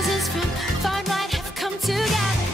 princesses from far and wide have come together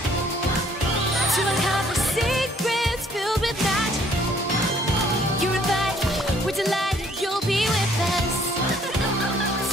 to uncover secrets filled with magic. You're invited, we're delighted you'll be with us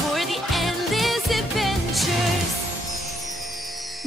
for the endless adventures.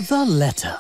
The letter.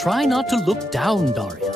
Try not to look down, Daria.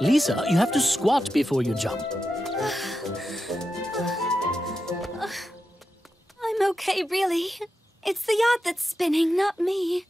Lisa, you have to squat before you jump. Spinning, not me.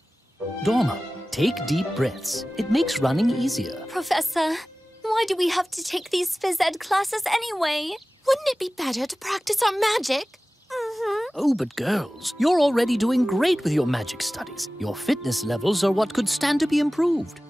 Dorma, take deep breaths. It makes running easier. Professor, why do we have to take these phys ed classes anyway? Wouldn't it be better to practice our magic? Mm-hmm. Oh, but girls, you're already doing great with your magic studies. Your fitness levels are what could stand to be improved.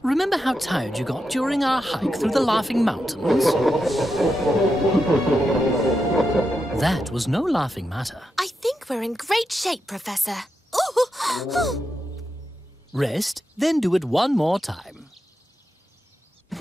Remember how tired you got during our hike through the Laughing Mountains? That was no laughing matter. I think we're in great shape, Professor. Ooh. Rest, then do it one more time.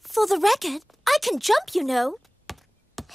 For the record, I can jump, you know.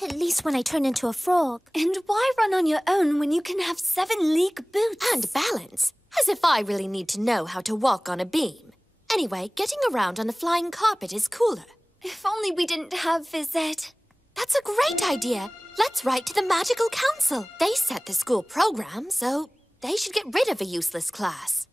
At least when I turn into a frog. And why run on your own when you can have seven league boots? and balance. As if I really need to know how to walk on a beam. Anyway, getting around on a flying carpet is cooler. If only we didn't have phys ed. That's a great idea. Let's write to the Magical Council. They set the school program, so they should get rid of a useless class.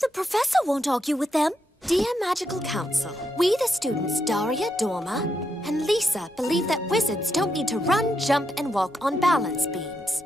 The professor won't argue with them. Dear Magical Council, we the students Daria, Dorma, and Lisa believe that wizards don't need to run, jump, and walk on balance beams.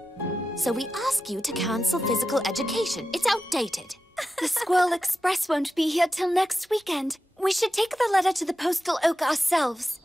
So we ask you to cancel physical education. It's outdated. The Squirrel Express won't be here till next weekend. We should take the letter to the Postal Oak ourselves.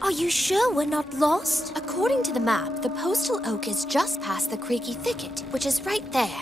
Are you sure we're not lost? According to the map, the postal oak is just past the creaky thicket, which is right there.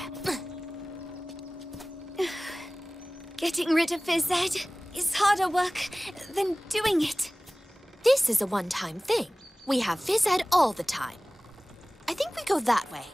Getting rid of phys ed is harder work than doing it. This is a one-time thing. We have phys ed all the time. I think we go that way.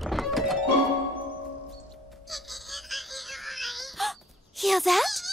Hear that?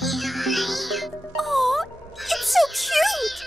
Oh, it's so cute!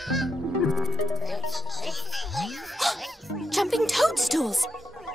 Jumping toadstools!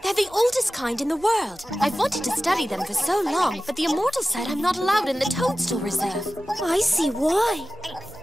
They're the oldest kind in the world. I've wanted to study them for so long, but the Immortal said I'm not allowed in the Toadstool Reserve. I see why.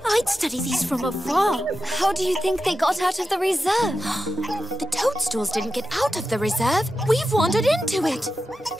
I'd study these from afar. How do you think they got out of the reserve? The toadstools didn't get out of the reserve. We've wandered into it.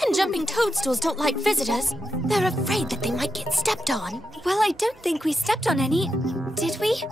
And jumping toadstools don't like visitors. They're afraid that they might get stepped on. Well, I don't think we stepped on any, did we?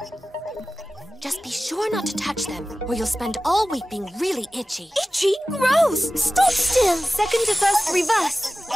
Just be sure not to touch them, or you'll spend all week being really itchy. Itchy? Gross! Stop still! Second to first reverse.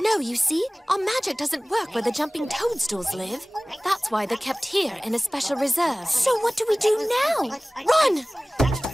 No, you see, our magic doesn't work where the jumping toadstools live. That's why they're kept here in a special reserve. So what do we do now? Run!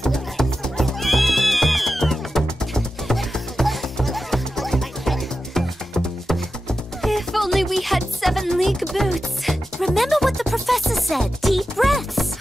If only we had seven league boots. Remember what the professor said. Deep breaths.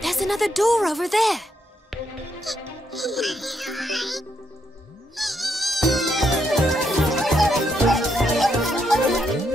There's another door over there.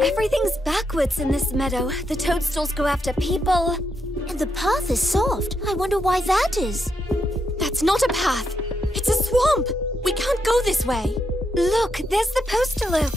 Everything's backwards in this meadow. The toadstools go after people. And the path is soft. I wonder why that is. That's not a path. It's a swamp. We can't go this way. Look, there's the postal oak.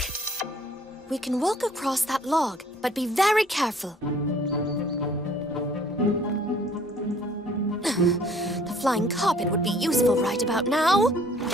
We can walk across that log, but be very careful. the flying carpet would be useful right about now.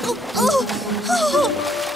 Oh, oh, oh.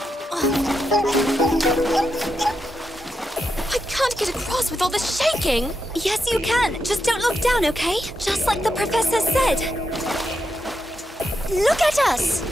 Can't get across with all the shaking. Yes, you can. Just don't look down, okay? Just like the professor said. Look at us!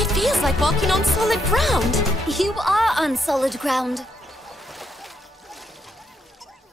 It feels like walking on solid ground. You are on solid ground.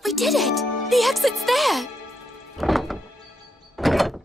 We did it! The exit's there!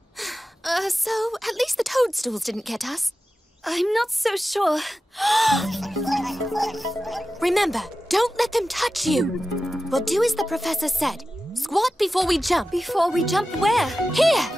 Uh, so at least the toadstools didn't get us. I'm not so sure. Remember, don't let them touch you. We'll do as the professor said. Squat before we jump. Before we jump where? Here!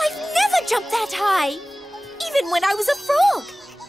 I've never jumped that high! Even when I was a frog!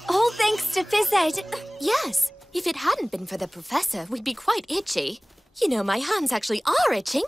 All thanks to Phys Ed. Yes, if it hadn't been for the professor, we'd be quite itchy. You know, my hands actually are itching.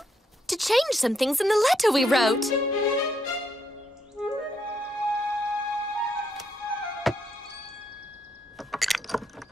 To change some things in the letter we wrote.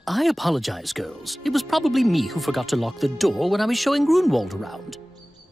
I apologize, girls. It was probably me who forgot to lock the door when I was showing Grunwald around.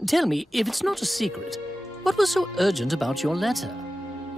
Tell me, if it's not a secret, what was so urgent about your letter?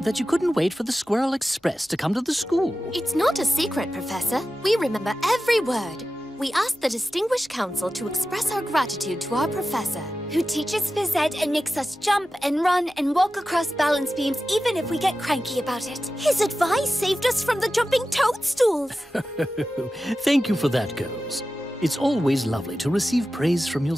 That you couldn't wait for the Squirrel Express to come to the school? It's not a secret, Professor. We remember every word. We ask the Distinguished Council to express our gratitude to our professor. Who teaches Phys Ed and makes us jump and run and walk across balance beams even if we get cranky about it. His advice saved us from the jumping toadstools. Thank you for that, girls. It's always lovely to receive praise from your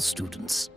students.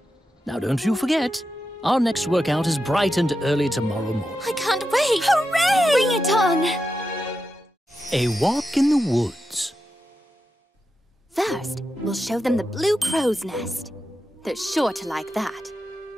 Now, don't you forget, our next workout is bright and early tomorrow morning. I can't wait! Hooray! Bring it on! A walk in the woods. First, we'll show them the blue crow's nest. They're sure to like that.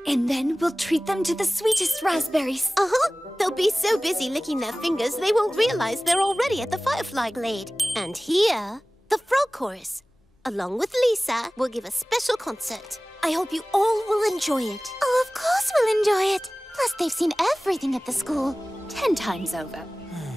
And then we'll treat them to the sweetest raspberries. Uh-huh. They'll be so busy licking their fingers they won't realize they're already at the Firefly Glade. And here, the Frog Chorus. Along with Lisa, we'll give a special concert. I hope you all will enjoy it. Oh, of course we'll enjoy it. Plus, they've seen everything at the school. Ten times over.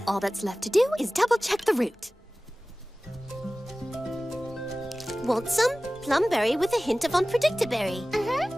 All that's left to do is double check the route. Want some? Plumberry with a hint of unpredictability. Mm-hmm.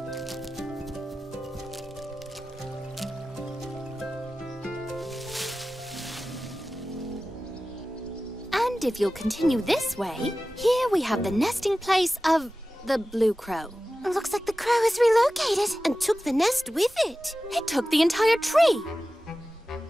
And if you'll continue this way, here we have the nesting place of the blue crow. Looks like the crow has relocated. And took the nest with it. It took the entire tree.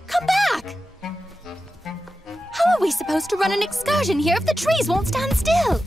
Come back! How are we supposed to run an excursion here if the trees won't stand still?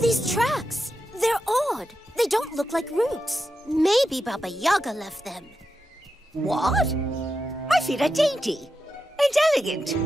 These tracks, they're odd. They don't look like roots. Maybe Baba Yaga left them. What? My feet are dainty and elegant.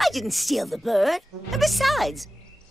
I didn't steal the bird. And besides,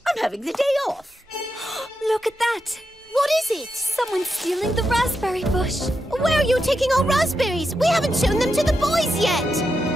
I'm having the day off. Look at that. What is it? Someone's stealing the raspberry bush. Where are you taking our raspberries? We haven't shown them to the boys yet.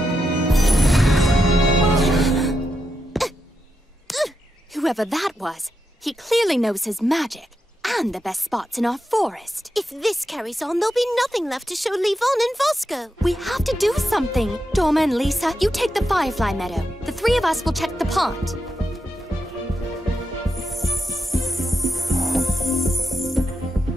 Whoever that was, he clearly knows his magic and the best spots in our forest. If this carries on, there'll be nothing left to show Levon and Vosco. We have to do something. Dorma and Lisa, you take the Firefly Meadow. The three of us will check the pond.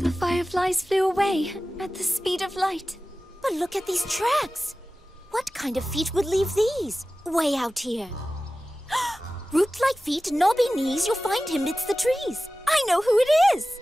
The fireflies flew away at the speed of light. But look at these tracks. What kind of feet would leave these? Way out here. Root-like feet, knobby knees, you'll find him amidst the trees. I know who it is.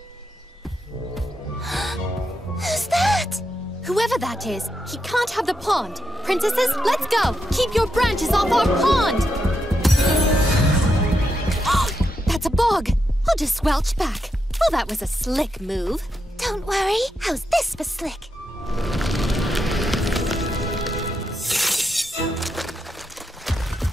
Who's that? Whoever that is, he can't have the pond. Princesses, let's go. Keep your branches off our pond. That's a bog. I'll just squelch back. Well, that was a slick move. Don't worry. How's this for slick?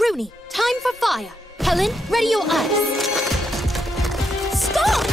Rooney, time for fire. Helen, ready your ice. Stop!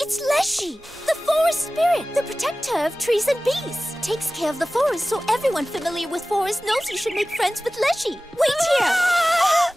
It's Leshy, the forest spirit, the protector of trees and beasts. Takes care of the forest, so everyone familiar with forest knows you should make friends with Leshy. Wait here!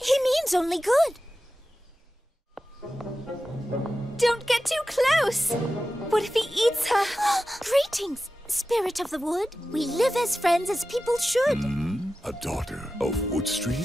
he means only good. Don't get too close. What if he eats her? Greetings, spirit of the wood. We live as friends as people should. Mm-hmm. A daughter of Woodstream?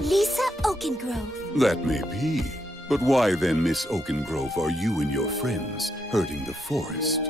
Lisa Oakengrove. That may be. But why then, Miss Oakengrove, are you and your friends hurting the forest?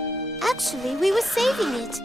Actually, we were saving it.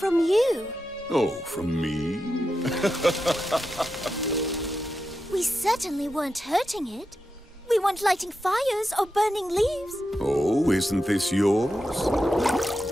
From you. Oh, from me? We certainly weren't hurting it. We weren't lighting fires or burning leaves. Oh, isn't this yours?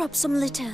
Drop some litter.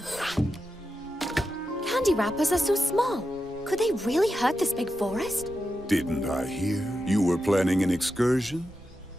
Candy wrappers are so small. Could they really hurt this big forest? Didn't I hear you were planning an excursion?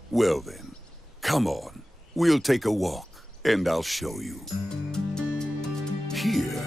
Well then, come on. We'll take a walk, and I'll show you. Here,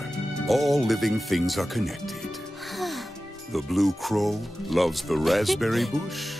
all living things are connected. The blue crow loves the raspberry bush.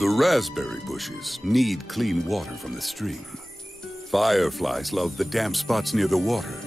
The raspberry bushes need clean water from the stream. Fireflies love the damp spots near the water.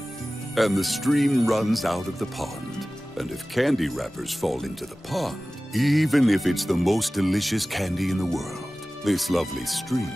And the stream runs out of the pond. And if candy wrappers fall into the pond, even if it's the most delicious candy in the world, this lovely stream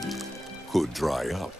could dry up.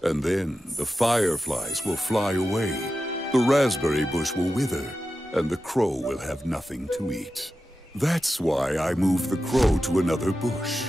And then the fireflies will fly away, the raspberry bush will wither, and the crow will have nothing to eat. That's why I moved the crow to another bush.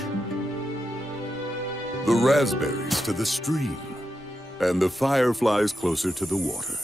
The raspberries to the stream, and the fireflies closer to the water.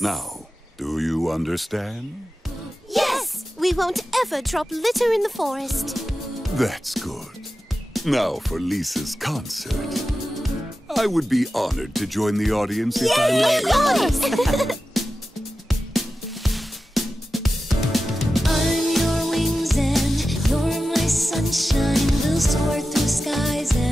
Now, do you understand? Yes! We won't ever drop litter in the forest. That's good. Now for Lisa's concert. I would be honored to join the audience if I may.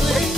stronger. when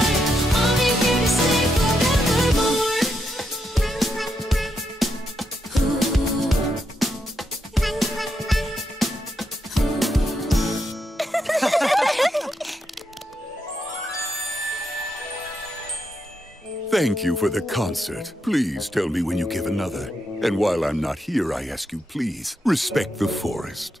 Thank you for the concert. Please tell me when you give another. And while I'm not here, I ask you, please, respect the forest.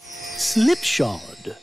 Slipshod.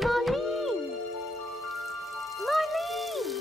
Marlene! Marlene!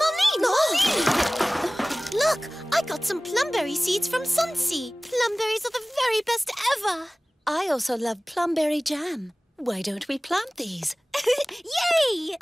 Marlene! Marlene! Look, I got some plumberry seeds from Sunsea. Plumberries are the very best ever. I also love plumberry jam. Why don't we plant these? Yay!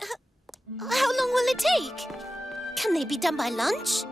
How long will it take? Can they be done by lunch?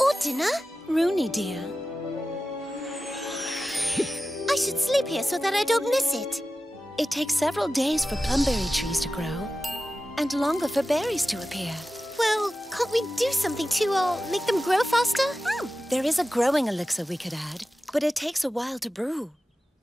Or dinner? Rooney, dear. I should sleep here so that I don't miss it. It takes several days for plumberry trees to grow, and longer for berries to appear. Well, can't we do something to uh, make them grow faster? There is a growing elixir we could add, but it takes a while to brew.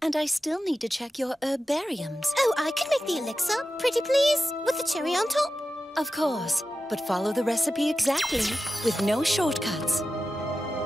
And I still need to check your herbariums. Oh, I can make the elixir. Pretty please, with the cherry on top. Of course, but follow the recipe exactly, with no shortcuts.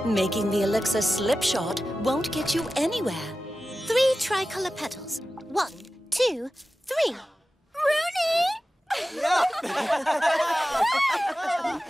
Making the elixir slipshod won't get you anywhere. Three tricolor petals. One, two, three. Rooney!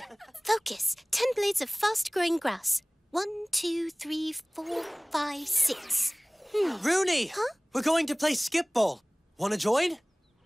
Focus. Ten blades of fast-growing grass. One, two, three, four, five, six. Rooney! We're going to play skip ball. Want to join?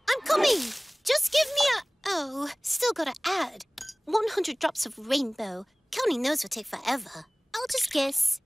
I'm coming. Just give me a... Oh, still gotta add. 100 drops of rainbow. Counting those will take forever. I'll just guess.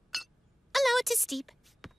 Allow it to steep.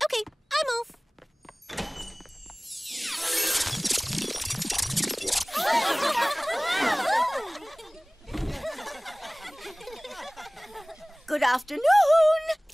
Okay, I'm off. Good afternoon!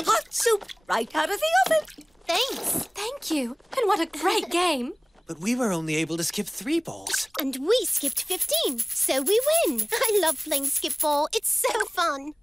Hot soup right out of the oven. Thanks. Thank you. And what a great game. But we were only able to skip three balls. And we skipped 15, so we win. I love playing skip ball. It's so fun.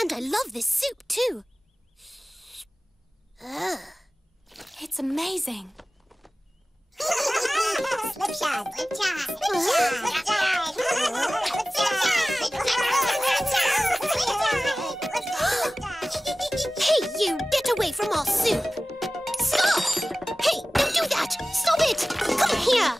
And I love this soup, too. Ugh. It's amazing. Hey, you! Get away from our soup! Stop! Hey, don't do that! Stop it! Come here!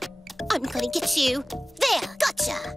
I'm gonna get you. There, gotcha!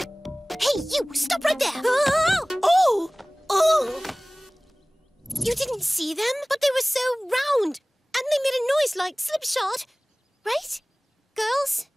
Hey, you! Stop right there! Oh! Oh! oh. You didn't see them? But they were so round! And they made a noise like slipshod. Right? Girls?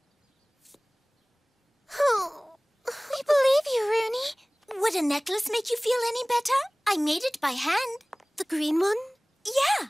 Oh. We believe you, Rooney. Would a necklace make you feel any better? I made it by hand. The green one? Yeah.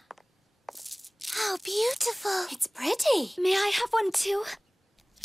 How beautiful. It's pretty. May I have one too?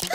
Them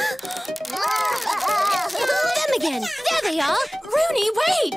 again. There they are. Rooney, wait!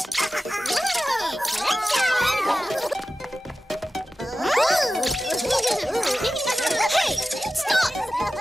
hey, stop!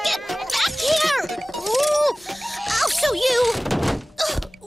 Get back here! Ooh, oh, I'll show you.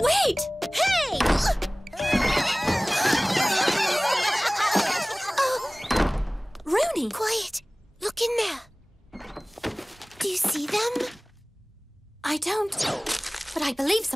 Wait!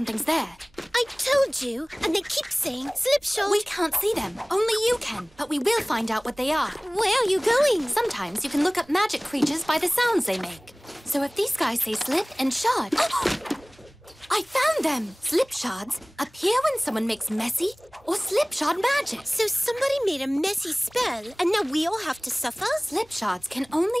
Something's there. I told you, and they keep saying slipshod. We can't see them. Only you can. But we will find out what they are. Where are you going? Sometimes you can look up magic creatures by the sounds they make. So if these guys say slip and shod. I found them! Slip shards appear when someone makes messy or slipshod magic. So somebody made a messy spell, and now we all have to suffer? Slip shards can only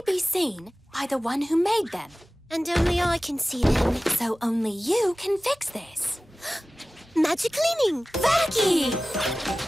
be seen by the one who made them. And only I can see them. So only you can fix this. Magic cleaning! Vacky!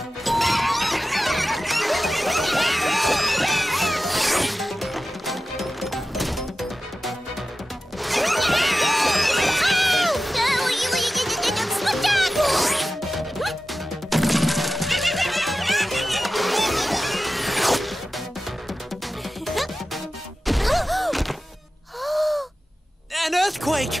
Earthquake!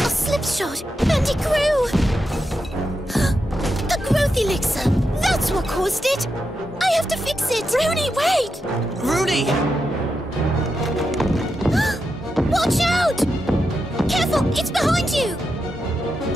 A slipshod! And it grew! The growth elixir! That's what caused it! I have to fix it! Rooney, wait! Rooney! Watch out! Careful! It's behind you!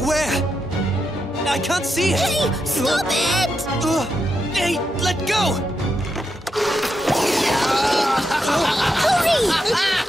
Where? I can't see it! Hey! Stop it! Hey, let go! Hurry!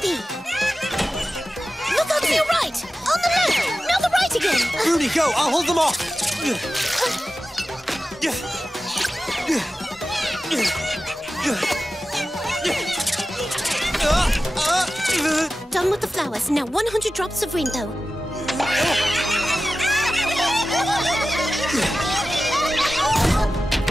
recipe. Look out to your right! On the left! Now the right again! Rooney, go! I'll hold them off! Done with the flowers. Now 100 drops of rainbow.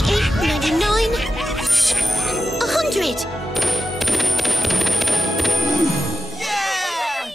98, 99, 100. Yeah!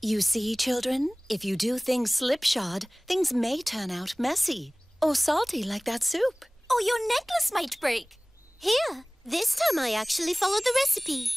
You see, children, if you do things slipshod, things may turn out messy or salty like that soup. Or your necklace might break. Here, this time I actually followed the recipe.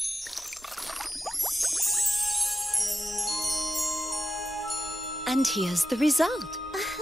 And here's the result.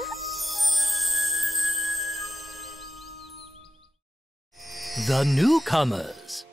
The newcomers.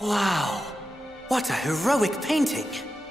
Wow! What a heroic painting!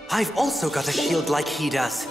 I've also got a shield like he does.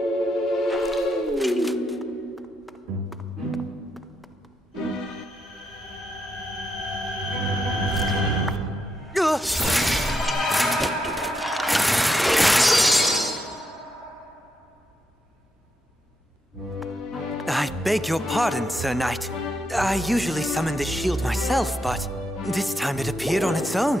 Beg your pardon, Sir Knight. I usually summon the shield myself, but this time it appeared on its own.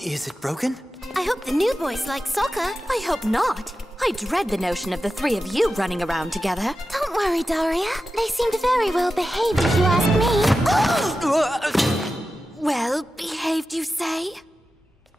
Is it broken? I hope the new boys like soccer. I hope not. I dread the notion of the three of you running around together. Don't worry, Daria. They seemed very well behaved, if you ask me. Well behaved, you say?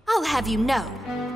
I'll have you know,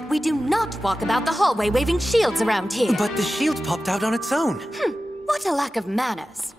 we do not walk about the hallway waving shields around here. But the shield popped out on its own. Hmm, what a lack of manners.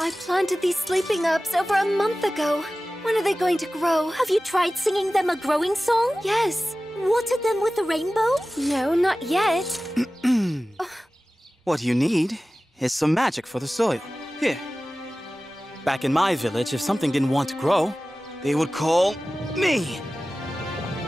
I planted these sleeping herbs over a month ago. When are they going to grow? Have you tried singing them a growing song? Yes. Watered them with a rainbow? No, not yet. What you need is some magic for the soil. Here. Back in my village, if something didn't want to grow, they would call me.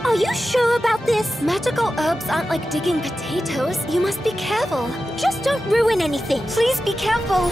Are you sure about this? Magical herbs aren't like digging potatoes. You must be careful. Just don't ruin anything. Please be careful.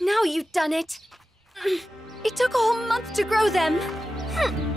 Now you've done it. It took a whole month to grow them. Hmm.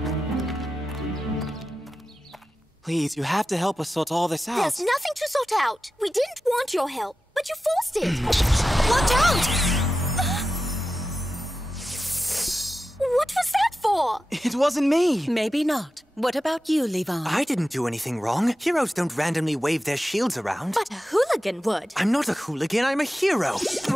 Please, you have to help us sort all this out. There's nothing to sort out. We didn't want your help, but you forced it. Watch out! What was that for? It wasn't me. Maybe not. What about you, Levon? I didn't do anything wrong. Heroes don't randomly wave their shields around. But a hooligan would. I'm not a hooligan, I'm a hero.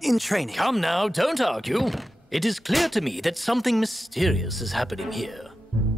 In training. Come now, don't argue. It is clear to me that something mysterious is happening here.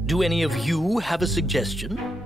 Do any of you have a suggestion?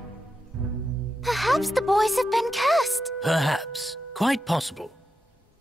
Perhaps the boys have been cursed. Perhaps. Quite possible.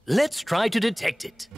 Let's try to detect it.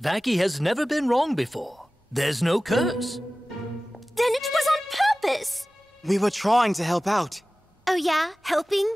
Vacky has never been wrong before. There's no curse. Then it was on purpose. We were trying to help out. Oh, yeah? Helping?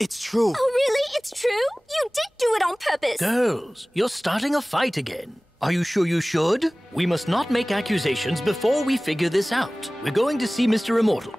It's true. Oh, really? It's true? You did do it on purpose. Girls, you're starting a fight again. Are you sure you should? We must not make accusations before we figure this out. We're going to see Mr. Immortal.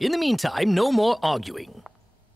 In the meantime, no more arguing.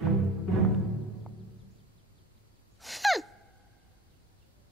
Hmm.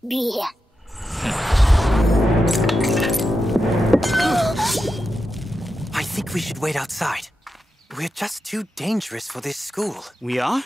Yeah. I think we should wait outside. We're just too dangerous for this school. We are?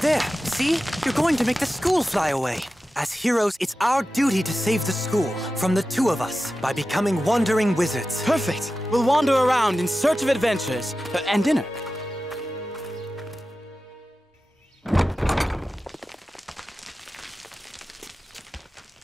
There, see? You're going to make the school fly away. As heroes, it's our duty to save the school from the two of us by becoming wandering wizards. Perfect. We'll wander around in search of adventures uh, and dinner.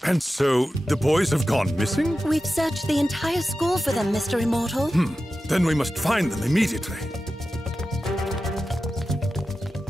And so, the boys have gone missing? We've searched the entire school for them, Mr. Immortal. Hmm. Then we must find them immediately.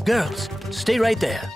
Girls, stay right there.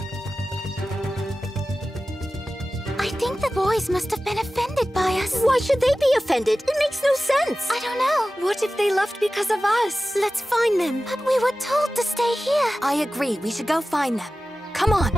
I think the boys must have been offended by us. Why should they be offended? It makes no sense. I don't know. What if they left because of us? Let's find them. But we were told to stay here. I agree. We should go find them. Come on.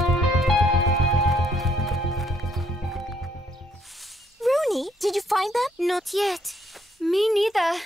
Rooney, did you find them? Not yet. Me neither.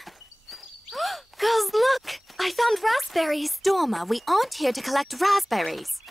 Girls, look! I found raspberries. Dorma, we aren't here to collect raspberries.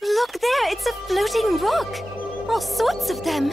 Look there, it's a floating rock. All sorts of them.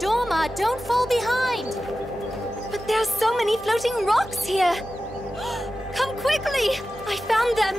Dorma, don't fall behind. But there's so many floating rocks here. Come quickly! I found them.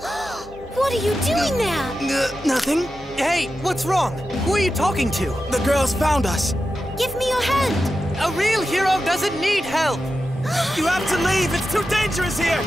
what are you doing there? Uh, nothing. Hey, what's wrong? Who are you talking to? The girls found us. Give me your hand. A real hero doesn't need help. You have to leave. It's too dangerous here.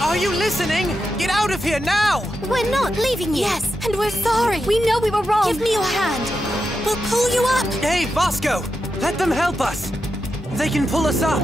Are you listening? Get out of here now! We're not leaving you. Yes, and we're sorry. We know we were wrong. Give me your hand. We'll pull you up. Hey, Vasco! Let them help us! They can pull us up!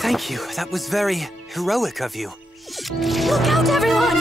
Thank you. That was very heroic of you. Look out, everyone!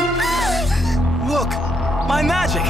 Look, my magic.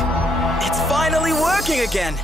It's finally working again.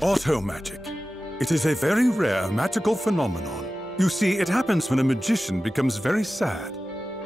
Auto magic. It is a very rare magical phenomenon. You see, it happens when a magician becomes very sad.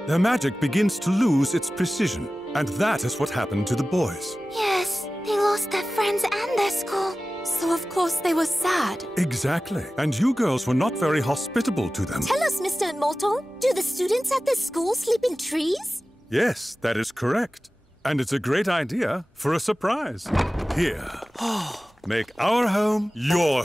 Their magic begins to lose its precision, and that is what happened to the boys. Yes, they lost their friends and their school. So, of course, they were sad. Exactly. And you girls were not very hospitable to them. Tell us, Mr. Immortal, do the students at this school sleep in trees? Yes, that is correct. And it's a great idea for a surprise. Here. Make our home your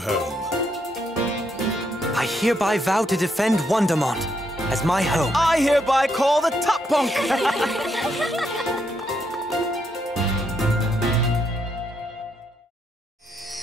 home. I hereby vow to defend Wondermont as my home. I hereby call the top bunk.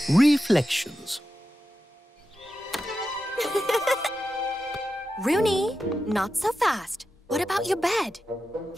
Reflections. Rooney, not so fast. What about your bed?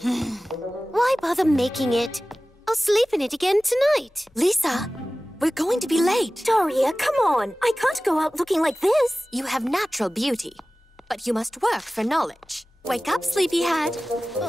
Why bother making it? I'll sleep in it again tonight. Lisa, we're going to be late. Daria, come on. I can't go out looking like this. You have natural beauty, but you must work for knowledge. Wake up, sleepyhead.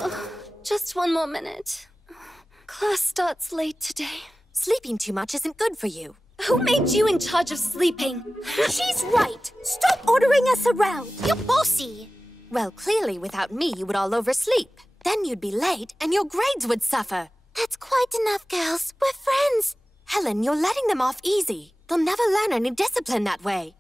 Just one more minute. Class starts late today. Sleeping too much isn't good for you. Who made you in charge of sleeping? She's right. Stop ordering us around. You're bossy. Well, clearly, without me, you would all oversleep. Then you'd be late, and your grades would suffer. That's quite enough, girls. We're friends. Helen, you're letting them off easy. They'll never learn any discipline that way.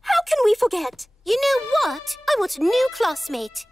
How can we forget? You know what? I want a new classmate.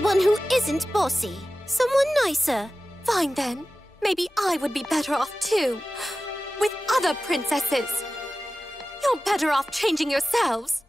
One who isn't bossy. Someone nicer. Fine then. Maybe I would be better off too. With other princesses. You're better off changing yourselves.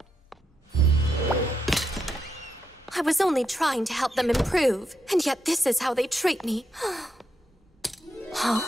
I was only trying to help them improve, and yet this is how they treat me. huh?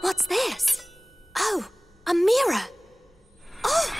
What's this? Oh, a mirror. Oh!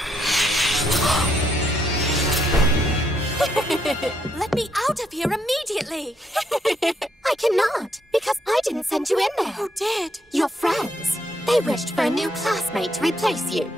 Let me out of here immediately! I cannot, because I didn't send you in there. Who did? Your friends. They wished for a new classmate to replace you.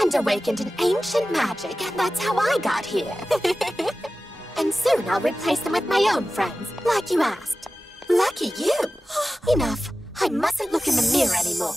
And awakened an ancient magic, and that's how I got here. and soon I'll replace them with my own friends, like you asked. Lucky you. Enough. I mustn't look in the mirror anymore.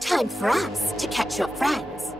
Time for us to catch your friends.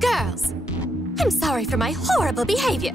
Girls, I'm sorry for my horrible behavior.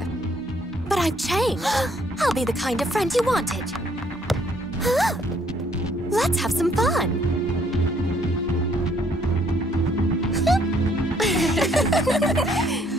But I've changed. I'll be the kind of friend you wanted. Huh? Let's have some fun.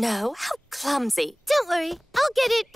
no, how clumsy. Don't worry, I'll get it.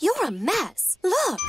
You're a mess. Look.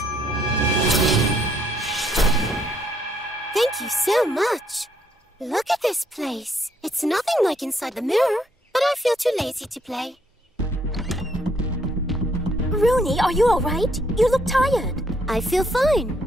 Thank you so much. Look at this place. It's nothing like inside the mirror, but I feel too lazy to play. Rooney, are you all right? You look tired. I feel fine.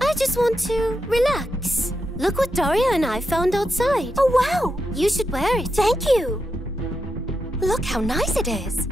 I just want to relax. Look what Daria and I found outside. Oh, wow. You should wear it. Thank you. Look how nice it is.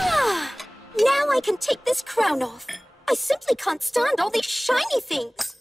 Ah, now I can take this crown off. I simply can't stand all these shiny things.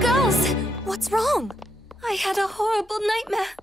Girls, What's wrong? I had a horrible nightmare.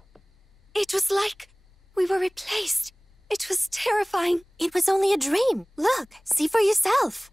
It was like we were replaced. It was terrifying. It was only a dream. Look, see for yourself.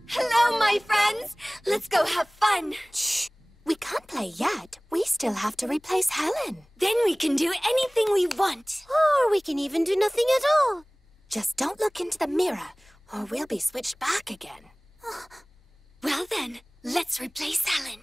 Hello, my friends. Let's go have fun. Shh. We can't play yet. We still have to replace Helen. Then we can do anything we want. Or we can even do nothing at all. Just don't look into the mirror, or we'll be switched back again. Well then, let's replace Helen.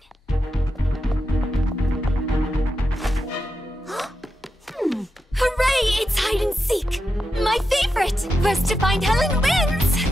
Hooray! It's hide and seek. My favorite. First to find Helen wins.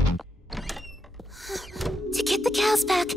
To get the cows back,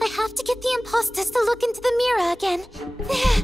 I have to get the imposters to look into the mirror again. There!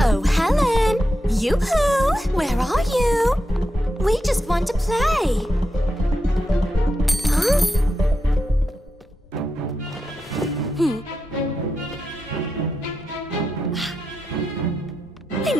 Oh, Helen! Yoo-hoo! Where are you? We just want to play.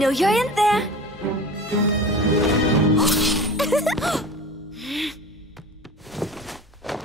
Know you're in there.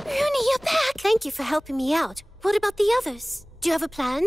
Rooney, you're back. Thank you for helping me out. What about the others? Do you have a plan?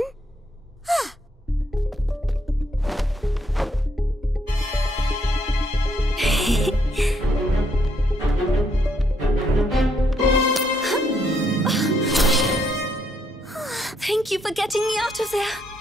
Thank you for getting me out of there.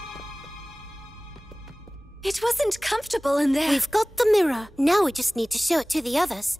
It wasn't comfortable in there. We've got the mirror. Now we just need to show it to the others.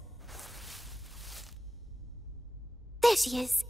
There she is.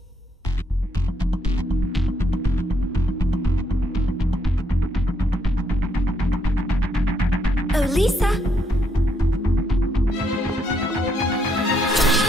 Oh, Lisa.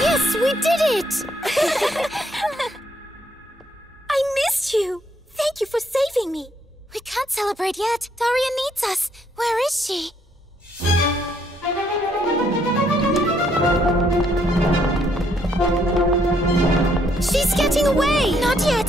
Yes, we did it! I missed you. Thank you for saving me. We can't celebrate yet. Daria needs us. Where is she? She's getting away! Not yet.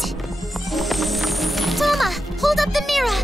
Dorma, hold up the mirror.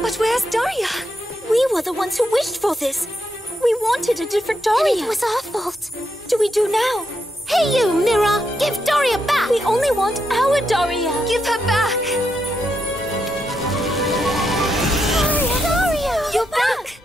But where's Daria? We were the ones who wished for this. We wanted a different Daria. It was our fault. do we do now? Hey, you, mirror! Give Daria back! We only want our Daria! Give her back. Daria! You're back.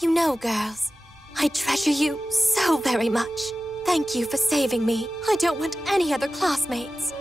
You know, girls, I treasure you so very much. Thank you for saving me. I don't want any other classmates.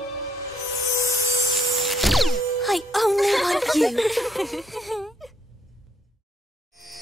I only want you.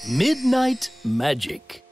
Midnight Magic.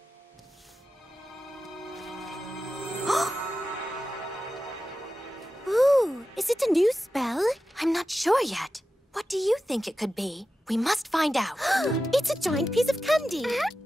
Yet. What do you think it could be? We must find out. it's a giant piece of candy.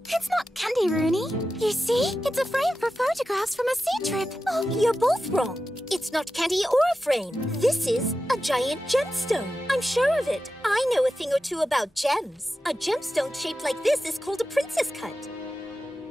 It's not candy, Rooney. You see? It's a frame for photographs from a sea trip. Oh, you're both wrong. It's not candy or a frame. This is a giant gemstone. I'm sure of it. I know a thing or two about gems. A gemstone shaped like this is called a princess cut.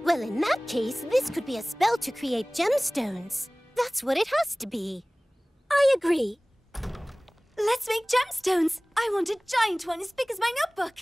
Well, in that case, this could be a spell to create gemstones. That's what it has to be. I agree. Let's make gemstones. I want a giant one as big as my notebook.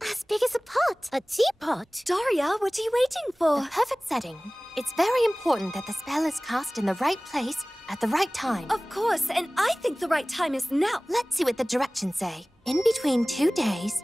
As big as a pot. A teapot. Daria, what are you waiting for? The perfect setting. It's very important that the spell is cast in the right place at the right time. Of course, and I think the right time is now. Let's see what the directions say. In between two days,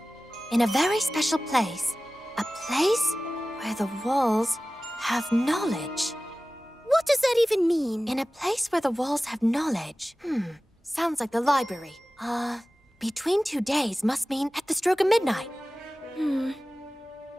in a very special place. A place where the walls have knowledge. What does that even mean? In a place where the walls have knowledge. Hmm. Sounds like the library. Uh, between two days must mean at the stroke of midnight. Hmm.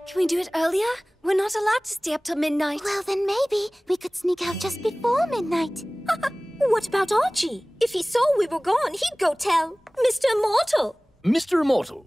Can we do it earlier? We're not allowed to stay up till midnight. Well, then maybe we could sneak out just before midnight. What about Archie? If he saw we were gone, he'd go tell Mr. Immortal. Mr. Immortal.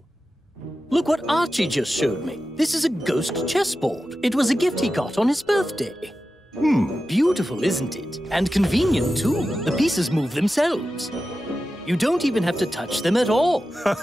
Look what Archie just showed me. This is a ghost chessboard. It was a gift he got on his birthday. Hmm, beautiful, isn't it? And convenient, too. The pieces move themselves. You don't even have to touch them at all.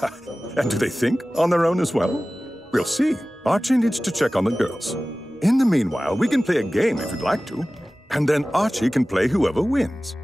And do they think on their own as well? We'll see. Archie needs to check on the girls. In the meanwhile, we can play a game if you'd like to. And then Archie can play whoever wins.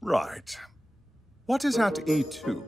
Right. What is at E2?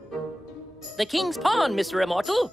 The king's pawn, Mr. Immortal.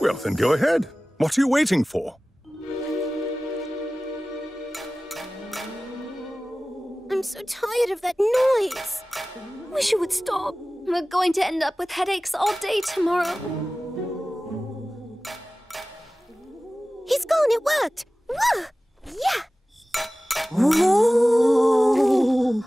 Well, then go ahead. What are you waiting for? I'm so tired of that noise. Wish it would stop. We're going to end up with headaches all day tomorrow. He's gone, it worked. Whoa! Yeah! I'm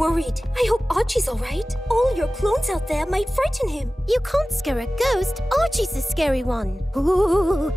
worried. I hope Archie's all right. All your clones out there might frighten him. You can't scare a ghost. Archie's the scary one. Ooh.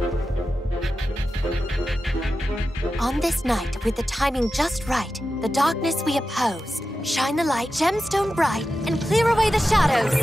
On this night, with the timing just right, the darkness we oppose, shine the light gemstone bright, and clear away the shadows.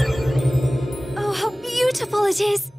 Oh, how beautiful it is.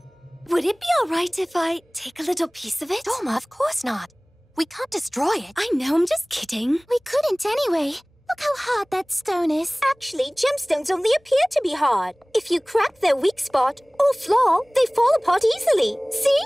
Would it be all right if I take a little piece of it? Dorma, of course not. We can't destroy it. I know, I'm just kidding. We couldn't anyway. Look how hard that stone is. Actually, gemstones only appear to be hard. If you crack their weak spot or flaw, they fall apart easily. See?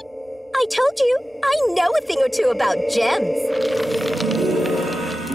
I told you, I know a thing or two about gems.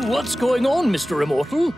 What's going on, Mr. Immortal?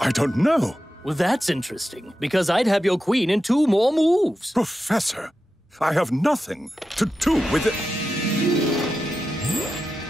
I don't know. Well, that's interesting, because I'd have your queen in two more moves. Professor, I have nothing to do with it.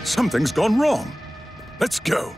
Something's gone wrong. Let's go.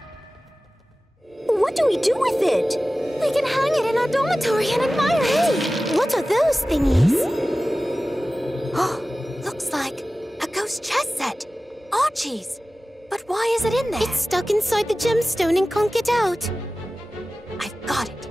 What do we do with it? We can hang it in our dormitory and admire it. What are those thingies? Oh, looks like a ghost chess set. Archie's. But why is it in there? It's stuck inside the gemstone and can't get out. I've got it.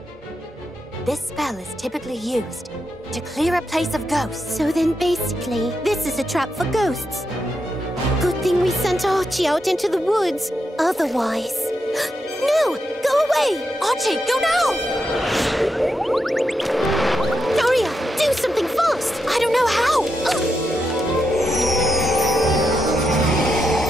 This spell is typically used to clear a place of ghosts. So then basically, this is a trap for ghosts. Good thing we sent Archie out into the woods. Otherwise... no! Go away! Archie, go now!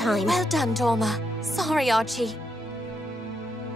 Time. Well done, Dorma. Sorry, Archie.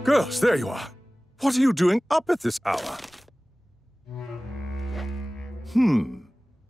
Girls, there you are. What are you doing up at this hour? Hmm.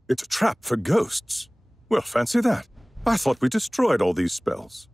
It's a trap for ghosts. Well, fancy that. I thought we destroyed all these spells.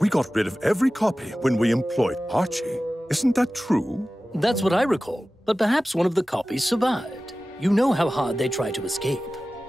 We got rid of every copy when we employed Archie. Isn't that true? That's what I recall, but perhaps one of the copies survived. You know how hard they try to escape.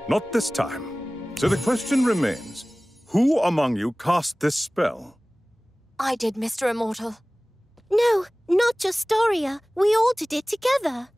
Not this time. So the question remains who among you cast this spell? I did, Mr. Immortal. No, not just Daria. We all did it together.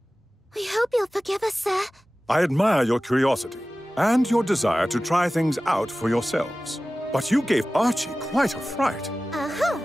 We hope you'll forgive us, sir. I admire your curiosity and your desire to try things out for yourselves. But you gave Archie quite a fright. Uh-huh.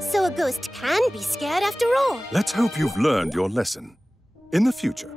So a ghost can be scared after all. Let's hope you've learned your lesson. In the future,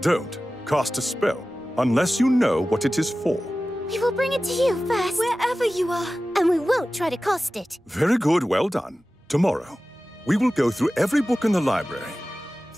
don't cast a spell unless you know what it is for. We will bring it to you first. Wherever you are. And we won't try to cast it. Very good, well done. Tomorrow, we will go through every book in the library.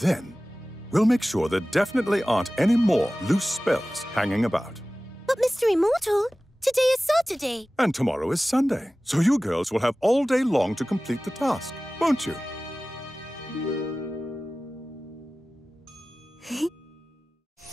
Then, we'll make sure there definitely aren't any more loose spells hanging about. But Mr. Immortal, today is Saturday. And tomorrow is Sunday, so you girls will have all day long to complete the task, won't you?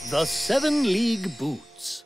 The Seven League Boots.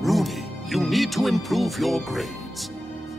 Rooney, you need to improve your grades.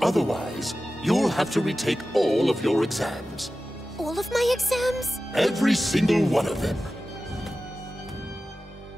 Otherwise, you'll have to retake all of your exams. All of my exams? Every single one of them.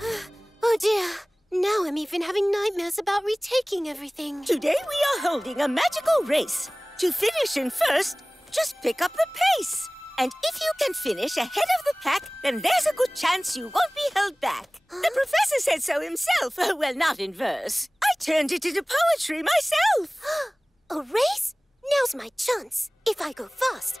Oh dear. Now I'm even having nightmares about retaking everything. Today we are holding a magical race. To finish in first, just pick up the pace. And if you can finish ahead of the pack, then there's a good chance you won't be held back. The professor said so himself. well, not in verse. I turned it into poetry myself. A race? Now's my chance. If I go fast,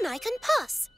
then I can pass.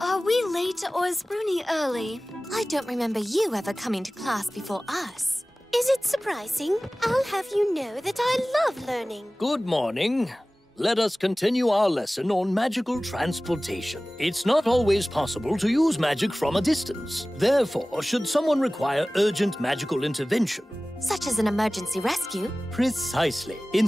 Are we late or is Bruni early? I don't remember you ever coming to class before us. Is it surprising? I'll have you know that I love learning. Good morning. Let us continue our lesson on magical transportation. It's not always possible to use magic from a distance. Therefore, should someone require urgent magical intervention, Such as an emergency rescue. Precisely. In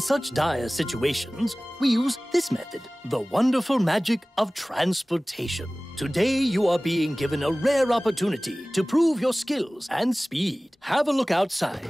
such dire situations, we use this method, the wonderful magic of transportation. Today, you are being given a rare opportunity to prove your skills and speed. Have a look outside.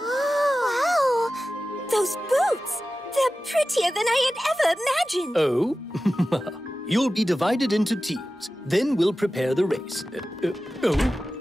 Oh, Wow! Those boots! They're prettier than I had ever imagined. Oh? You'll be divided into teams. Then we'll prepare the race. Uh, uh, oh?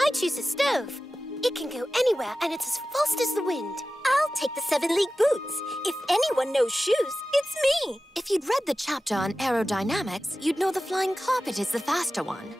I choose a stove. It can go anywhere and it's as fast as the wind. I'll take the Seven League boots. If anyone knows shoes, it's me. If you'd read the chapter on aerodynamics, you'd know the flying carpet is the faster one.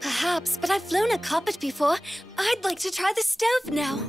Perhaps, but I've flown a carpet before. I'd like to try the stove now.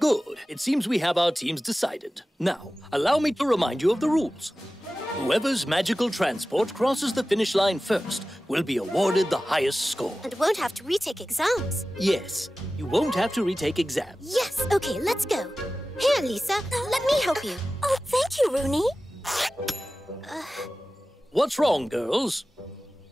Good. It seems we have our teams decided. Now, allow me to remind you of the rules. Whoever's magical transport crosses the finish line first will be awarded the highest score. And won't have to retake exams. Yes, you won't have to retake exams. Yes, okay, let's go. Here, Lisa, let me help you. Oh, thank you, Rooney. What's wrong, girls?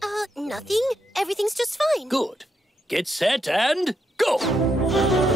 Uh, nothing. Everything's just fine. Good. Get set and go!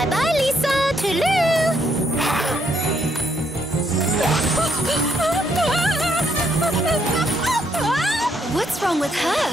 Bye-bye, Lisa. Toodaloo! What's wrong with her?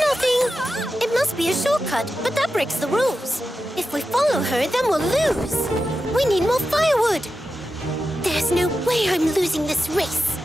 Nothing. It must be a shortcut, but that breaks the rules. If we follow her, then we'll lose. We need more firewood. There's no way I'm losing this race.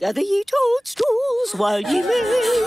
Gather ye toadstools while ye may.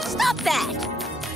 Stop that!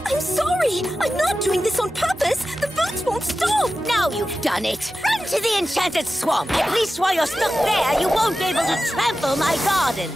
I'm sorry. I'm not doing this on purpose. The boots won't stop. Now you've done it. Run to the enchanted swamp. At least while you're stuck there, you won't be able to trample my garden.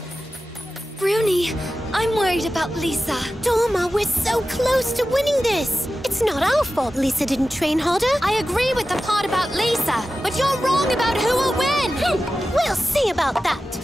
Bruni, I'm worried about Lisa. Dorma, we're so close to winning this. It's not our fault Lisa didn't train harder. I agree with the part about Lisa, but you're wrong about who will win. Hmm, we'll see about that.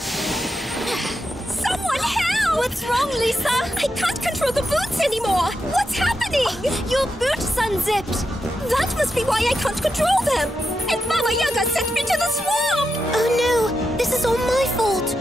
Someone help! What's wrong, Lisa? I can't control the boots anymore. What's happening? Your boots unzipped. That must be why I can't control them. And Baba Yaga sent me to the swamp. Oh, no. This is all my fault.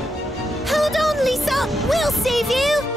Hold on, Lisa. We'll save you.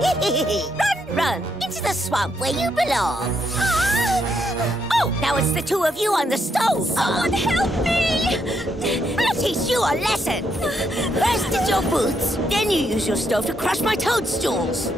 run, run. Into the swamp where you belong. Ah! Oh, now it's the two of you on the stove. Someone help me! I'll teach you a lesson. First it's your boots, then you use your stove to crush my toadstools.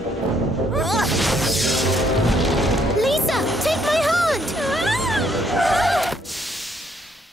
Lisa, take my hand!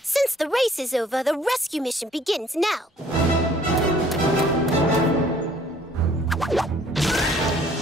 Since the race is over, the rescue mission begins now.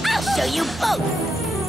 I'll show you both.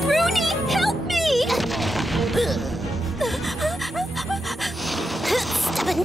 Rooney, help me!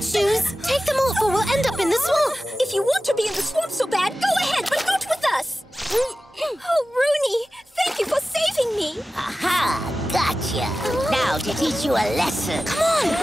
Stubborn shoes! Take them off or we'll end up in the swamp! If you want to be in the swamp so bad, go ahead, but not with us! oh, Rooney, thank you for saving me! Aha, gotcha. Oh. Now to teach you a lesson. Come on!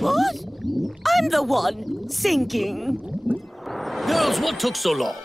What? I'm the one sinking. Girls, what took so long?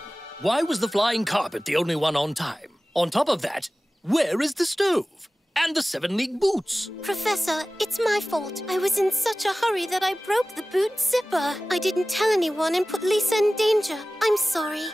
Why was the flying carpet the only one on time? On top of that, where is the stove? And the seven league boots? Professor, it's my fault. I was in such a hurry that I broke the boot zipper. I didn't tell anyone and put Lisa in danger. I'm sorry.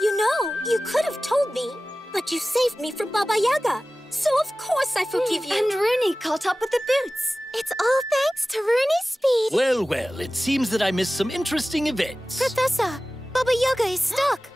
You know, you could have told me, but you saved me from Baba Yaga. So of course I forgive hmm, you. And Rooney caught up with the boots. It's all thanks to Rooney's speed. Well, well, it seems that I missed some interesting events. Professor, Baba Yaga is stuck.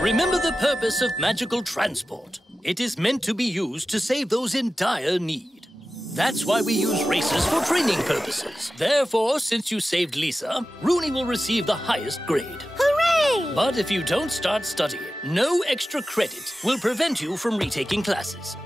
Remember the purpose of magical transport. It is meant to be used to save those in dire need. That's why we use races for training purposes. Therefore, since you saved Lisa, Rooney will receive the highest grade. Hooray! But if you don't start studying, no extra credit will prevent you from retaking classes.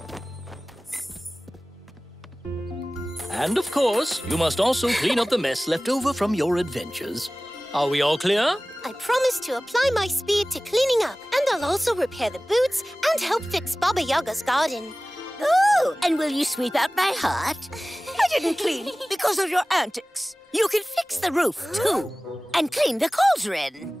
And of course, you must also clean up the mess left over from your adventures. Are we all clear? I promise to apply my speed to cleaning up, and I'll also repair the boots and help fix Baba Yaga's garden. Oh, and will you sweep out my heart? I didn't clean because of your antics. You can fix the roof, too, and clean the cauldron.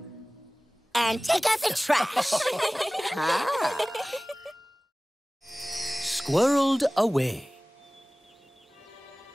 And take out the trash. ah. Squirreled away.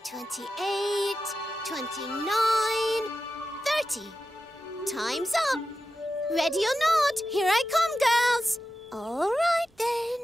28, 29, 30. Time's up. Ready or not, here I come, girls. All right, then.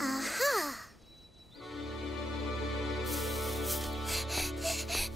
Aha.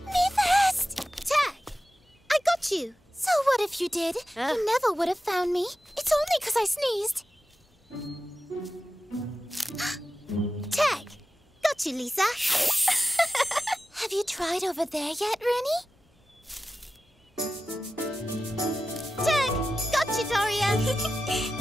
Me first. Tag. I got you. So what if you did? You never would have found me. It's only because I sneezed. Tag! Got you, Lisa. Have you tried over there yet, Rooney? Tag! Got you, Daria.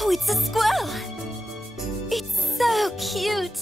Oh, it's a squirrel. It's so cute.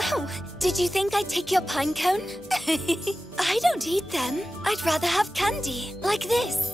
Oh, did you think I'd take your pine cone? I don't eat them. I'd rather have candy, like this.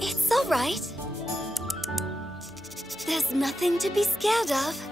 It's all right. There's nothing to be scared of.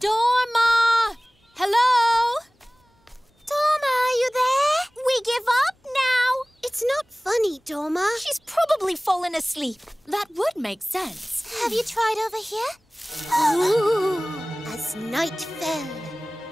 Dorma! Hello? Dorma, are you there? We give up now. It's not funny, Dorma. She's probably fallen asleep. That would make sense. Have you tried over here? As night fell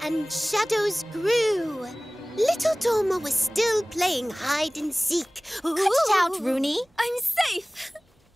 and shadows grew, little Dorma was still playing hide and seek. Cut it out, Rooney. I'm safe.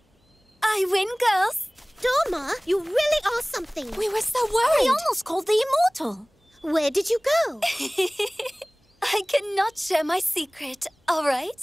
I win, girls. Dorma, you really are something. We were so worried. We almost called the immortal. Where did you go? I cannot share my secret, all right?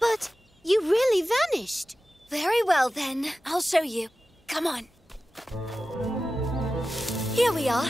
But you really vanished. Very well, then. I'll show you. Come on. Here we are.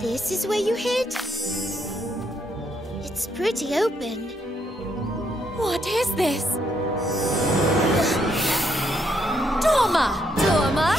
This is where you hid? It's pretty open. What is this? Dorma! Dorma?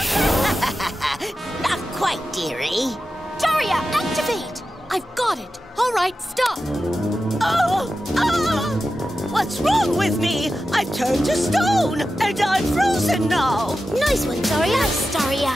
Not quite, dearie. Daria, activate! I've got it. All right, stop. Oh! Oh! What's wrong with me? I've turned to stone, and I'm frozen now. Nice one, Daria. Nice, Daria.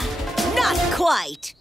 Not quite.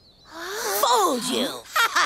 Fooled you.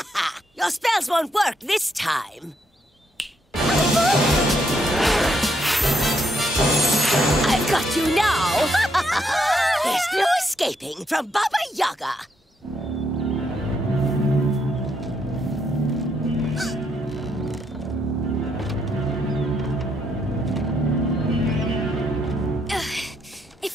Your spells won't work this time. I've got you now. There's no escaping from Baba Yaga.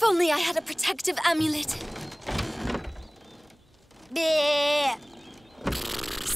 Only I had a protective amulet. Bleh.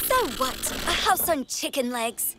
So what? A house on chicken legs.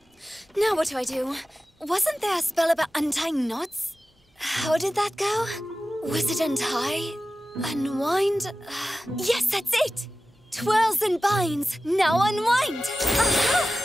Now what do I do? Wasn't there a spell about untying knots? How did that go? Was it untie? Unwind? Yes, that's it! Twirls and binds. Now unwind. Aha!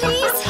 Please,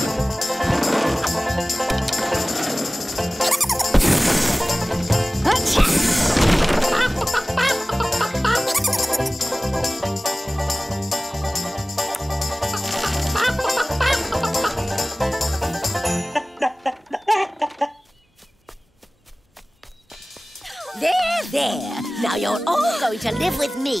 to live with me.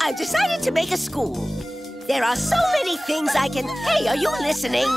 I've decided to make a school. There are so many things I can... Hey, are you listening?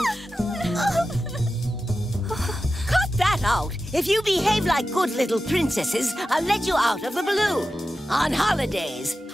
Cut that out. If you behave like good little princesses, I'll let you out of the balloon. On holidays.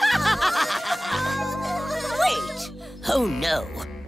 Wait. Oh, no.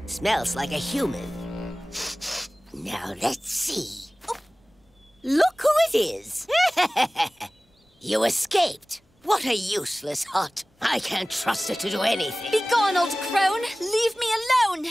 Smells like a human. Now, let's see. Look who it is. you escaped. What a useless hut. I can't trust it to do anything. Be gone, old crone. Leave me alone.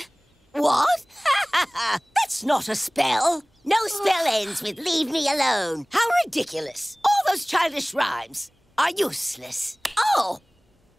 What? That's not a spell. No spell ends with leave me alone. How ridiculous. All those childish rhymes are useless. Oh!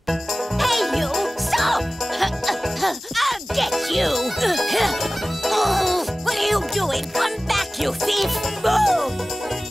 Hey, you! Stop! I'll get you! Oh, what are you doing? Come back, you thief! Oh!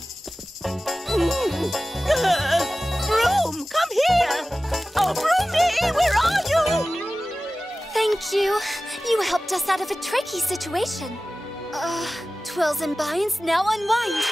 Oh, Broomy, where are you? Thank you. You helped us out of a tricky situation. Uh, twirls and binds, now unwind.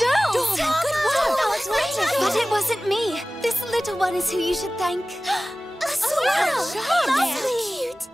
Girls! good work! That was wonderful. But it wasn't me. This little one is who you should thank. A swirl. Lovely.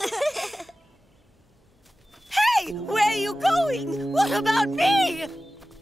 Cute. Hey, where are you going? What about me?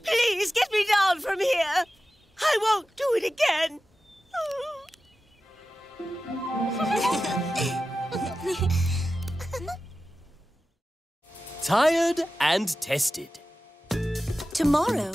Please get me down from here. I won't do it again. Tired and tested. Tomorrow,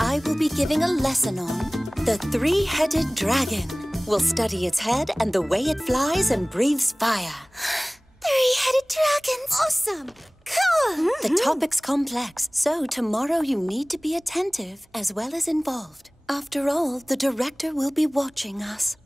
I will be giving a lesson on the three-headed dragon. We'll study its head and the way it flies and breathes fire. Three-headed dragons. Awesome. Cool. The topic's complex, so tomorrow you need to be attentive as well as involved. After all, the director will be watching us.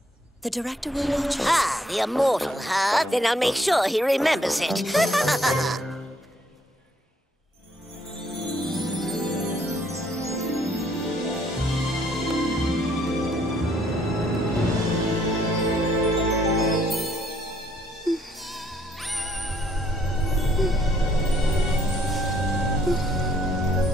The director will watch us. Ah, the immortal, huh? Then I'll make sure he remembers. It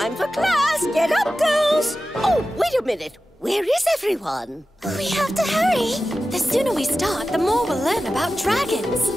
Time for class. Get up, girls. Oh, wait a minute. Where is everyone? We have to hurry. The sooner we start, the more we'll learn about dragons.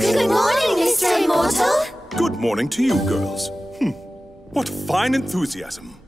Good, morning, Mr. Immortal. Good morning to you, girls. Hmm. What fine enthusiasm.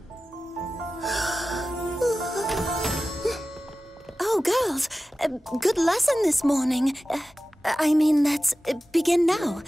Oh, girls, uh, good lesson this morning. Uh, I mean, let's uh, begin now.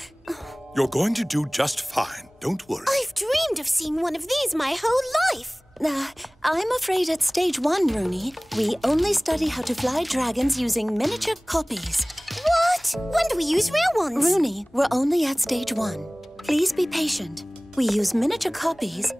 You're going to do just fine. Don't worry. I've dreamed of seeing one of these my whole life. Uh, I'm afraid at stage one, Rooney, we only study how to fly dragons using miniature copies. What? When do we use real ones? Rooney, we're only at stage one. Please be patient. We use miniature copies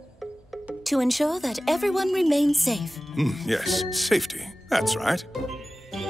to ensure that everyone remains safe. Hmm, yes, safety. That's right.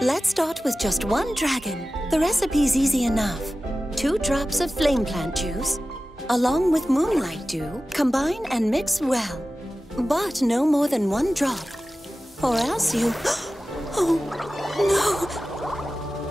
Let's start with just one dragon. The recipe's easy enough. Two drops of flame plant juice, along with moonlight dew, combine and mix well. But no more than one drop. Or else you... Oh,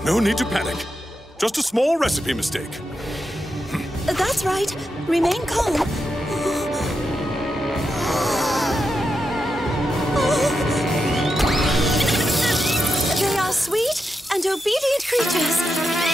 No No need to panic. Just a small recipe mistake. That's right. Remain calm. They are sweet and obedient creatures.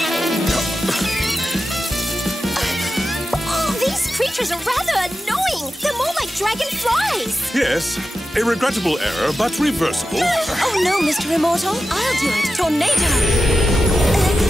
These creatures are rather annoying. They're more like dragonflies. Yes, a regrettable error, but reversible. Oh no, Mr. Immortal. I'll do it. Tornado.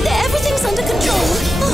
Uh, everything's under control. Oh.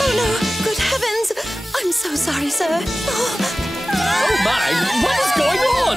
oh no, good heavens. I'm so sorry, sir. Oh, Oh my, what is going on?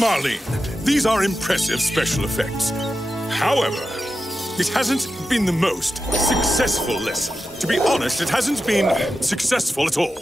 Marlene, these are impressive special effects. However, it hasn't been the most successful lesson. To be honest, it hasn't been successful at all.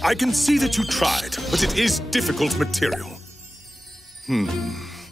I can see that you tried, but it is difficult material. Hmm.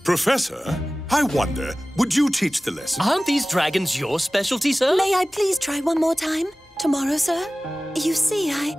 Professor, I wonder, would you teach the lesson? Aren't these dragons your specialty, sir? May I please try one more time? Tomorrow, sir? You see, I...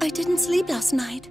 I didn't sleep last night.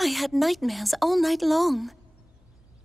I had nightmares all night long.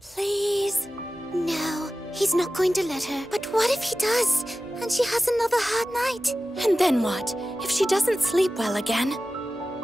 Please. No, he's not going to let her. But what if he does? And she has another hard night? And then what? If she doesn't sleep well again,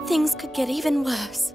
things could get even worse.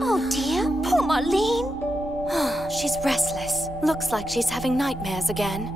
Oh dear, poor Marlene. Ah, she's restless. Looks like she's having nightmares again.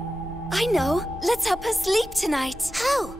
I know. Let's help her sleep tonight. How?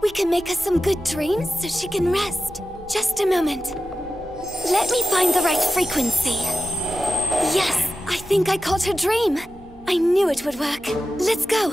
We can make her some good dreams so she can rest. Just a moment. Let me find the right frequency. Yes, I think I caught her dream. I knew it would work. Let's go.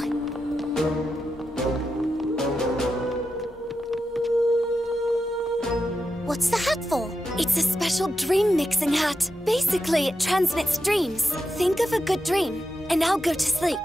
What's the hat for? It's a special dream mixing hat. Basically, it transmits dreams. Think of a good dream, and I'll go to sleep.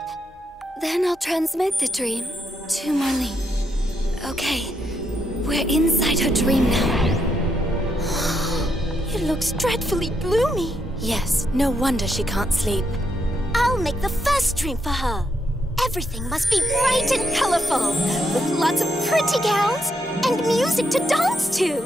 Then I'll transmit the dream to Marlene. Okay, we're inside her dream now. It looks dreadfully gloomy. Yes, no wonder she can't sleep. I'll make the first dream for her. Everything must be bright and colorful, with lots of pretty gowns and music to dance to.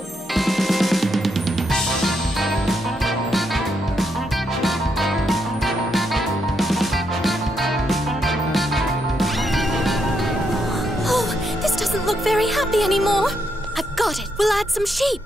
Oh, this doesn't look very happy anymore. I've got it. We'll add some sheep.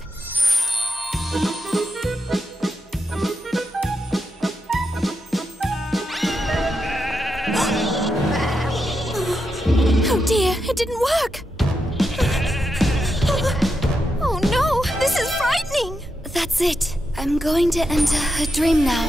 Didn't work. Oh no, this is frightening. That's it. I'm going to enter her dream now.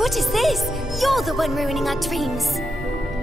What is this? You're the one ruining our dreams.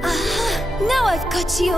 Aha! Now I've got you.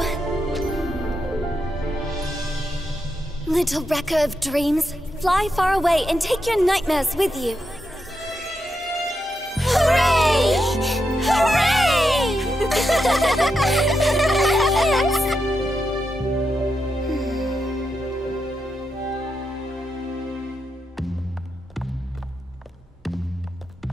Little wrecker of dreams, fly far away and take your nightmares with you.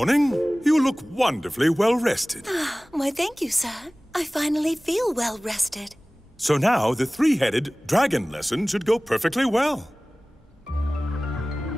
Morning. You look wonderfully well rested. Why, thank you, sir. I finally feel well rested. So now the three headed dragon lesson should go perfectly well.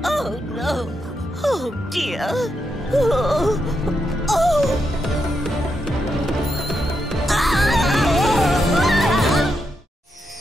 Oh, no. Oh, dear. Oh. Oh.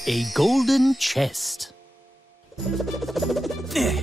A golden chest. Eh.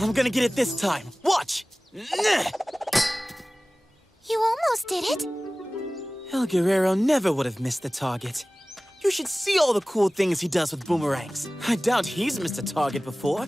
I'm gonna get it this time. Watch! You almost did it. El Guerrero never would have missed the target. You should see all the cool things he does with boomerangs. I doubt he's missed a target before.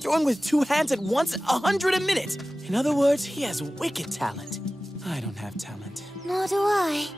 Throwing with two hands at once, a hundred a minute. In other words, he has wicked talent. I don't have talent. Nor do I.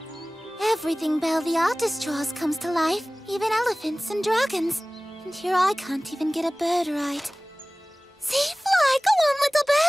Everything Belle the artist draws comes to life, even elephants and dragons. And here I can't even get a bird right. See, go on, little bird.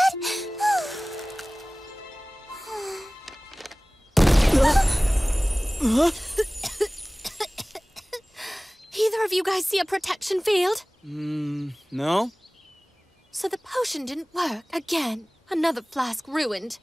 Either of you guys see a protection field? Hmm, no? So the potion didn't work again. Another flask ruined.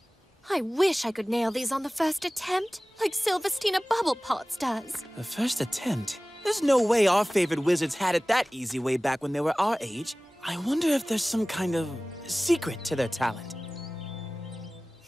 I wish I could nail these on the first attempt, like Sylvestina Bubble Pots does. The first attempt? There's no way our favorite wizards had it that easy way back when they were our age. I wonder if there's some kind of secret to their talent.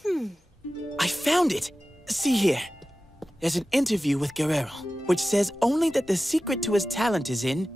Hmm. I found it! See here. There's an interview with Guerrero, which says only that the secret to his talent is in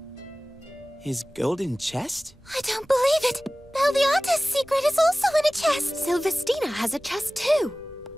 his golden chest? I don't believe it. Artist's secret is also in a chest. Silvestina has a chest too.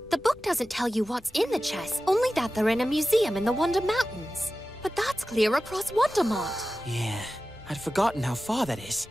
The book doesn't tell you what's in the chest, only that they're in a museum in the Wonder Mountains. But that's clear across Wondermont. Yeah, I'd forgotten how far that is.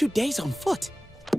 Two days on foot.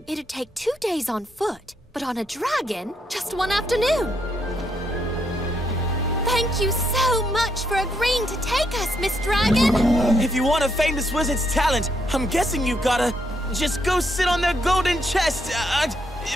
It'd take two days on foot, but on a dragon, just one afternoon. Thank you so much for agreeing to take us, Miss Dragon. If you want a famous wizard's talent, I'm guessing you've gotta just go sit on their golden chest uh,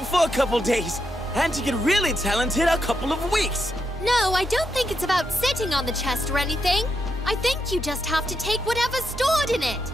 for a couple days. And to get really talented, a couple of weeks. No, I don't think it's about sitting on the chest or anything. I think you just have to take whatever's stored in it.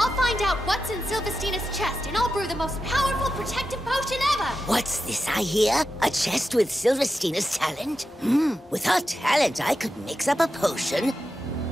I'll find out what's in Sylvestina's chest, and I'll brew the most powerful protective potion ever. What's this I hear? A chest with Sylvestina's talent? Hmm, with her talent, I could mix up a potion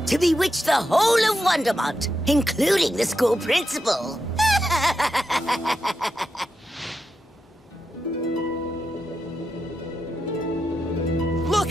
to bewitch the whole of Wondermont, including the school principal. Look!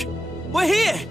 We're here!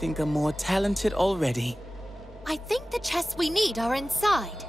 Think I'm more talented already. I think the chests we need are inside.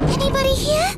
Anybody here?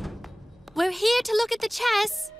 We're here to look at the chests.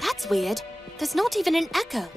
That's weird. There's not even an echo.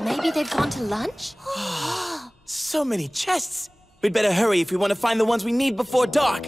Maybe they've gone to lunch? So many chests! We'd better hurry if we want to find the ones we need before dark.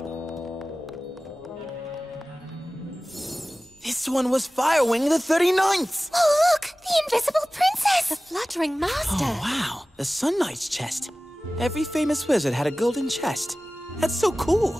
This one was Firewing the 39th! Oh, look! The invisible princess! The fluttering master! Oh, wow. The Sun Knight's chest. Every famous wizard had a golden chest. That's so cool.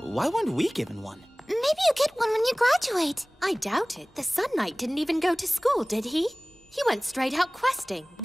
Why weren't we given one? Maybe you get one when you graduate. I doubt it. The Sun Knight didn't even go to school, did he? He went straight out questing.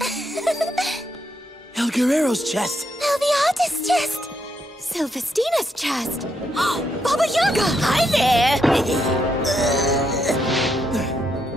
El Guerrero's chest. Belle the artist's chest. Sylvestina's chest. Oh, Baba Yaga! Hi there!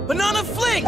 Banana Fling!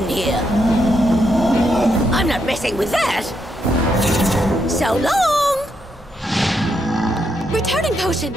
in here? I'm not messing with that. So long! Returning potion!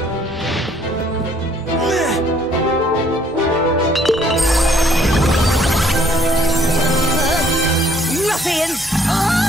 Ruffians! Ah!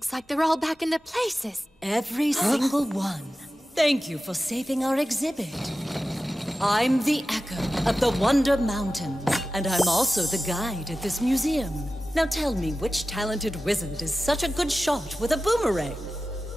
Looks like they're all back in their places. Every single one. Thank you for saving our exhibit. I'm the Echo of the Wonder Mountains, and I'm also the guide at this museum. Now tell me which talented wizard is such a good shot with a boomerang?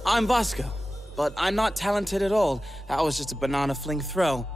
I'm Vasco, but I'm not talented at all. That was just a banana fling throw.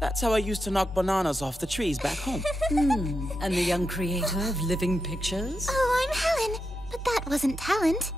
That's how I used to knock bananas off the trees back home. Hmm, and the young creator of living pictures? Oh, I'm Helen. But that wasn't talent.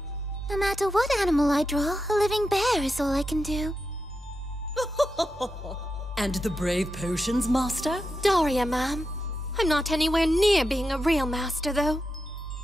No matter what animal I draw, a living bear is all I can do. And the brave potions master? Daria, ma'am. I'm not anywhere near being a real master, though.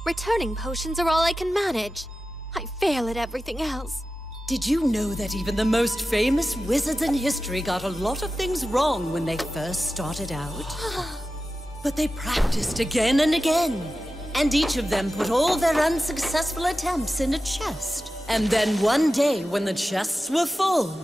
Returning potions are all I can manage. I fail at everything else. Did you know that even the most famous wizards in history got a lot of things wrong when they first started out? but they practiced again and again. And each of them put all their unsuccessful attempts in a chest. And then one day, when the chests were full,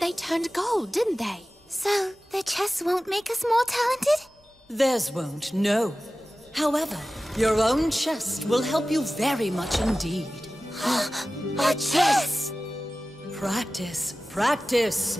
They turned gold, didn't they? So, the chests won't make us more talented? Theirs won't, no. However, your own chest will help you very much indeed. A chest! Practice, practice.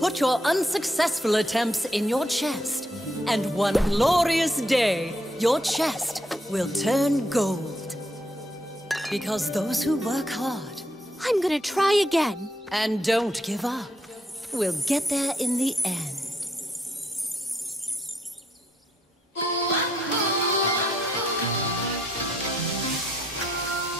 Put your unsuccessful attempts in your chest, and one glorious day, your chest will turn gold. Because those who work hard... I'm gonna try again. And don't give up. We'll get there in the end.